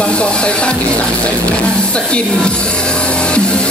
บางกอกไททันอีกจัดเต็มนะฮะสกิน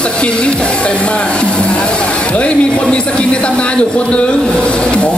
สกินนี่จัดเต็มมาก เฮ้ย มีคนมีสกินในตำนานอยู่คนนึง อ๋อ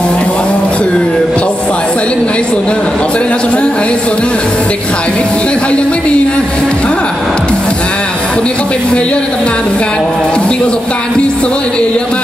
คือเขาไฟไซเลนไนท์โซน่าอ๋อ Silent Night Sona ไนท์โซน่าเด็กขายไม่กี่ในไทยยังไม่มีนะอ่าอ่าคนนี้เขาเป็นเพลเยอร์ในตำนานเหมือนกันอ๋อมีประสบการณ์ที่เซิร์ฟเวอร์เอเยอะมาก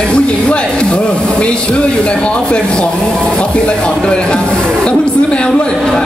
เป็นผู้หญิงด้วย เออ มีชื่ออยู่ในฮอลล์เฟรมของท็อปปี้ไลออนด้วยนะครับแล้วเพิ่งซื้อแมวด้วยใช่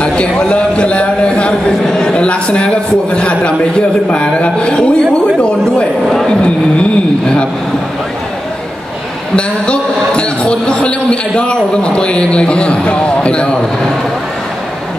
อะเกมมันเริ่มขึ้นแล้วนะครับแล้วลักษณะก็ควงกระทาดรัมเมเยอร์ขึ้นมานะครับ อุ้ยอุ้ยโดนด้วยนะครับนะก็แต่ละคนก็เขาเรียกว่ามีไอดอลเป็นของตัวเองอะไรเงี้ยไอดอล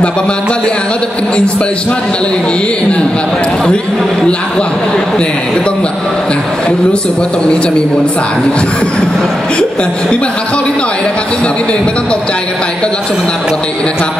แบบประมาณว่าเรียงก็จะเป็นอินสปิเรชันอะไรอย่างนี้นะครับเฮ้ยรักว่ะแหน่ก็ต้องแบบ นะรู้สึกว่าตรงนี้จะมีมวลสารอยู่แต่มีปัญหาเข้านิดหน่อยนะครับนิดนึงนิดนึงไม่ต้องตกใจกันไปก็รับชมกันตามปกตินะครับ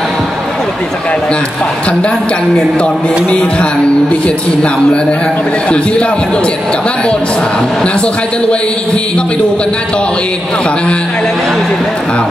ปกติสกายไลน์นะทางด้านการเงินตอนนี้นี่ทาง BKT นำแล้วนะฮะอยู่ที่9,700กับด้านบน3นะส่วนใครจะรวยอีกทีก็ไปดูกันหน้าจอเอาเองครับนะฮะสกายไลน์ไม่มีสิทธิ์อ้าว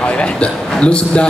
เอาอีกไหมรู้สึกได้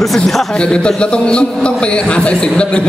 รู้สึกได้เดี๋ยวเดี๋ยวเราต้องต้องต้องไปหาสายสิญจนแป๊บนึง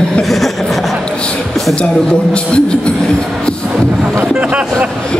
อาจารย์อุบล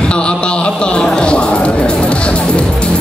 เอาเอาต่อครับต่อ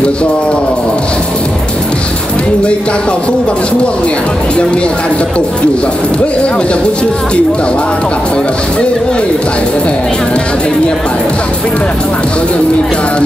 แล้วก็ในการต่อสู้บางช่วงเนี่ย ยังมีอาการกระตุกอยู่แบบเฮ้ยเอ้ยมันจะพูดชื่อสกิลแต่ว่ากลับไปแบบเอ้ยเอ้ยใส่แทนนะให้เงียบไปก็ยังมีการ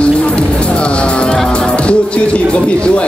พูดชื่อทีมก็ผิดด้วย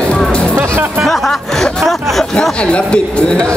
แคทแอนด์รับบิดนะฮะ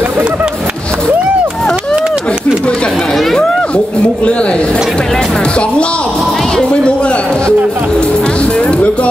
ไม่รู้มาจากไหน มุกมุกเรื่องอะไรนี่ไปเล่นมาสองรอบคงไม่มุกแล้วแหละคือแล้วก็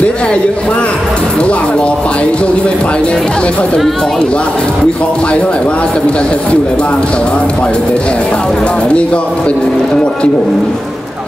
เลดแอร์เยอะมาก ระหว่างรอไฟช่วงที่ไม่ไฟเนี่ยไม่ค่อยจะวิเคราะห์หรือว่าวิเคราะห์ไฟเท่าไหร่ว่าจะมีการใช้สกิลอะไรบ้าง แต่ว่าปล่อยเป็นเลดแอร์ไปแล้วนี่ก็เป็นทั้งหมดที่ผม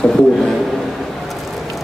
จะพูด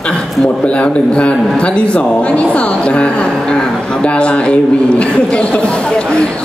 อะหมดไปแล้วหนึ่งท่าน ท่านที่สองท่านที่สองนะฮะค่ะอ่าครับ ดาราเอวี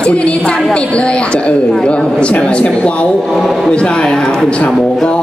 ชื่อนี้จำติดเลยอะ จะเอ่ยก็แชมป์แชมป์เว้าไม่ใช่นะครับคุณชาโมก็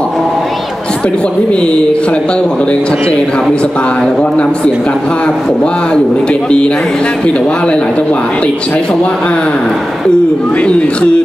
เป็นคนที่มีคาแรคเตอร์ของตัวเองชัดเจนครับ มีสไตล์แล้วก็น้ำเสียงการพากย์ผมว่าอยู่ในเกณฑ์ดีนะเพียงแต่ว่าหลาย ๆ จังหวะติดใช้คำว่าอ่าอืมอืมคือ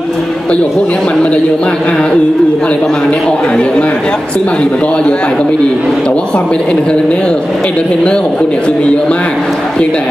ประโยคพวกเนี้ยมันมันจะเยอะมากอ่าอืออืมอะไรประมาณเนี้ยออ่านเยอะมาก ซึ่งบางทีมันก็เยอะไปก็ไม่ดี แต่ว่าความเป็นเอนเตอร์เทนเนอร์เอนเตอร์เทนเนอร์ของคุณเนี่ยคือมีเยอะมาก เพียงแต่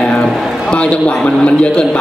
บางจังหวะมันมันเยอะเกินไป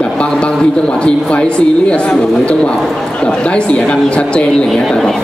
แบบบางบางทีจังหวะทีมไฟซีเรียสหรือจังหวะแบบได้เสียกันชัดเจนอะไรเงี้ยแต่แบบ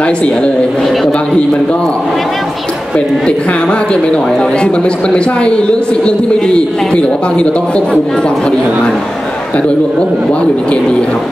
ได้เสียเลย แต่บางทีมันก็เป็นติดฮามากเกินไปหน่อยอะไรเงี้ยคือมันไม่มันไม่ใช่เรื่องสิเรื่องที่ไม่ดีเพียงแต่ว่าบางทีเราต้องควบคุมความพอดีของมัน แต่โดยรวมก็ผมว่าอยู่ในเกณฑ์ดีครับ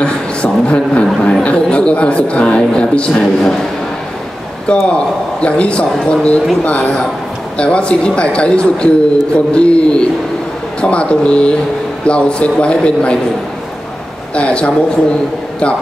อะสองท่านผ่านไปอะแล้วก็คนสุดท้ายครับพี่ชัยครับ ก็อย่างที่สองคนนี้พูดมานะครับ แต่ว่าสิ่งที่แปลกใจที่สุดคือคนที่เข้ามาตรงนี้เราเซตไว้ให้เป็นไมค์หนึ่ง แต่ชาโมกคุงกับ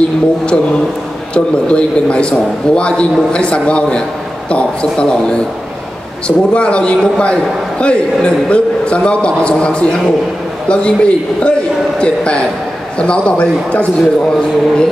ยิงมุกจนจนเหมือนตัวเองเป็นไมค์สองเพราะว่ายิงมุกให้ซันว่าเนี่ยตอบตลอดเลย สมมุติว่าเรายิงมุกไปเฮ้ยหนึ่งปุ๊บซันว่าตอบมาสองสามสี่ห้าหกเรายิงไปอีกเฮ้ยเจ็ดแปดซันว่าตอบไปอีกเก้าสิบเลยสองเรายิงตรงนี้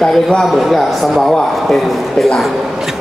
กลายเป็นว่าเหมือนกับซันเบาอะเป็นเป็นหลัก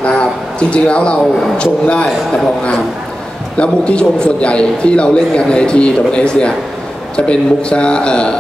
นะครับจริงๆแล้วเราชงได้แต่พองาม แล้วมุกที่ชมส่วนใหญ่ที่เราเล่นกันในทีดับเบิลเอสเนี่ยจะเป็นมุกซะเอ่อ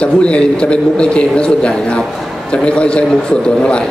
จะพูดยังไงจะเป็นมุกในเกมซะส่วนใหญ่นะครับ จะไม่ค่อยใช้มุกส่วนตัวเท่าไหร่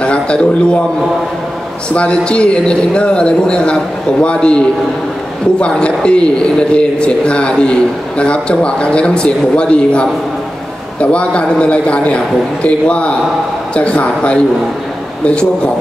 นะครับ แต่โดยรวม strategy entertainer อะไรพวกนี้ครับ ผมว่าดีผู้ฟังแฮปปี้เอนเตอร์เทนเสียงฮาดีนะครับ จังหวะการใช้น้ำเสียงผมว่าดีครับ แต่ว่าการดำเนินรายการเนี่ย ผมเกรงว่าจะขาดไปอยู่ ในช่วงของ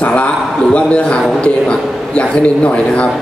สาระหรือว่าเนื้อหาของเกมอะอยากให้เน้นหน่อยนะครับ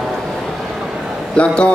แล้วก็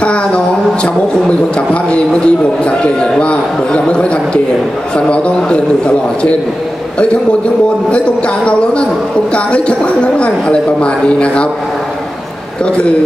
ถ้าน้องชาโมกคงเป็นคนจับภาพเองเมื่อกี้ผมสังเกตเห็นว่าเหมือนกับไม่ค่อยทันเกมซันวอลต้องเตือนอยู่ตลอดเช่นเอ้ยข้างบนข้างบนเอ้ยตรงกลางเอาแล้วนั่นตรงกลางเอ้ยข้างล่างข้างล่างอะไรประมาณนี้นะครับ ก็คือ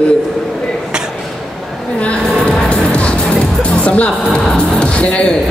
สำหรับยังไงเอ่ย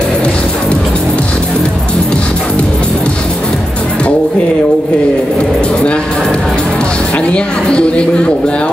เคโอเคนะ อันเนี้ยอยู่ในมือผมแล้ว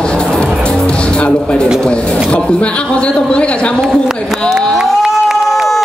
อะลงไปเดี๋ยวลงไป ขอบคุณมากอะขอเสียงตบมือให้กับชาวมงคุงหน่อยครั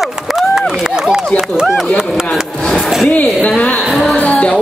บนี่กองเชียร์ส่วนตัวเยอะเหมือนกัน นี่นะฮะ เดี๋ยว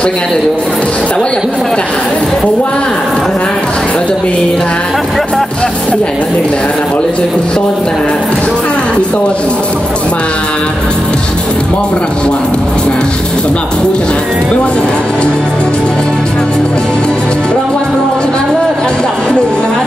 เป็นไงเดี๋ยวดูแต่ว่าอย่าเพิ่งประกาศ เพราะว่านะฮะเราจะมีนะฮะผู้ใหญ่ท่านหนึ่งนะฮะนะขอเรียนเชิญคุณต้นนะฮะ พี่ต้นมามอบรางวัลนะสำหรับผู้ชนะ ไม่ว่าจะนะรางวัลรองชนะเลิศอันดับหนึ่งนะ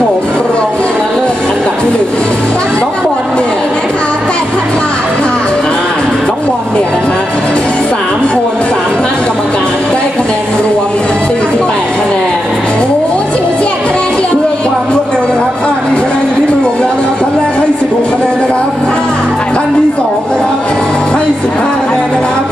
ผมรองชนะเลิศอันดับที่หนึ่งน้องบอลเนี่ยนะคะ8,000บาทค่ะอ่าน้องบอลเนี่ยนะฮะสามคนสามท่านกรรมการได้คะแนนรวม 48 คะแนน โอ้โหฉิวเฉียดคะแนนเดียวเพื่อความรวดเร็วนะครับอ่านี่คะแนนอยู่ที่มือผมแล้วนะครับ ท่านแรกให้ 16 คะแนนนะครับค่ะท่านที่2นะครับ ให้ 15 คะแนนนะครับ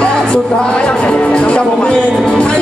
และสุดท้ายกับผมเองให้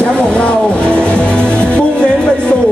แชมป์ของเรามุ่งเน้นไปสู่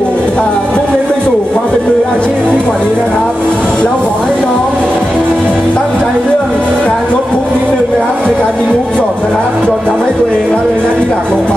มุ่งเน้นไปสู่ความเป็นมืออาชีพที่กว่านี้นะครับ เราขอให้น้องตั้งใจเรื่องการลดพุกนิดนึงนะครับ ในการยิงมุกสดนะครับจนทำให้ตัวเองละเลยหน้าที่หลักลงไป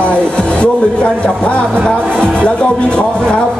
รวมถึงการจับภาพนะครับ แล้วก็วิเคราะห์นะครับ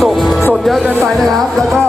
ครับยิงมุกตกสดเยอะเกินไปนะครับ แล้วก็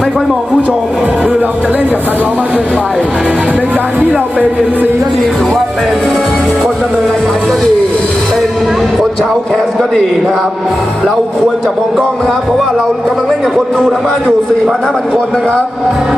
ไม่ค่อยมองผู้ชม คือเราจะเล่นกับนักร้องมากเกินไป ในการที่เราเป็น MC ก็ดีหรือว่าเป็นคนดำเนินรายการก็ดี เป็นคนเช้าแคสก็ดีนะครับ เราควรจะมองกล้องนะครับ เพราะว่าเรากำลังเล่นกับคนดูทางบ้านอยู่ 4,500 คนนะครับ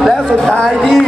และสุดท้ายที่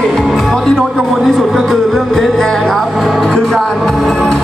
โนตที่โน้ตกังวลที่สุดก็คือเรื่องเทสแอร์ครับ คือการ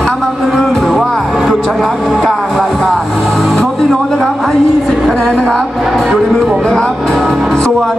อามังอึ้งหรือว่าหยุดชะงักกลางรายการโน้ตที่โน้ตนะครับให้ นนนะครับ อยู่ในมือผมนะครับ ส่วน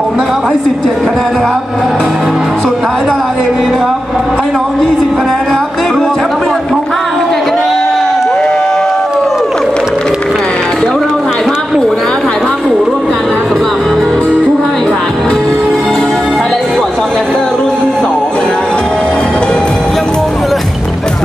ผมนะครับให้ 17 คะแนนนะครับ สุดท้ายด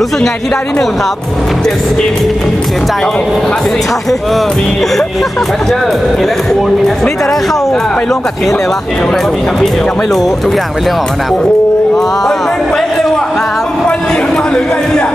รู้สึกไงที่ได้ที่หนึ่งครับ เจ็ดสกินเสียใจเสียใจมีแคชเจอร์มีแลคคูนมีแอสนี่จะได้เข้าไปร่วมกับเทสเลยปะแล้วก็มีทัมพีเดียวยังไม่รู้ทุกอย่างเป็นเรื่องของอนาคตโอ้โหเฮ้ยแม่งเป๊ะเลยว่ะครับมึงวันนี้มาหรือไงเนี่ย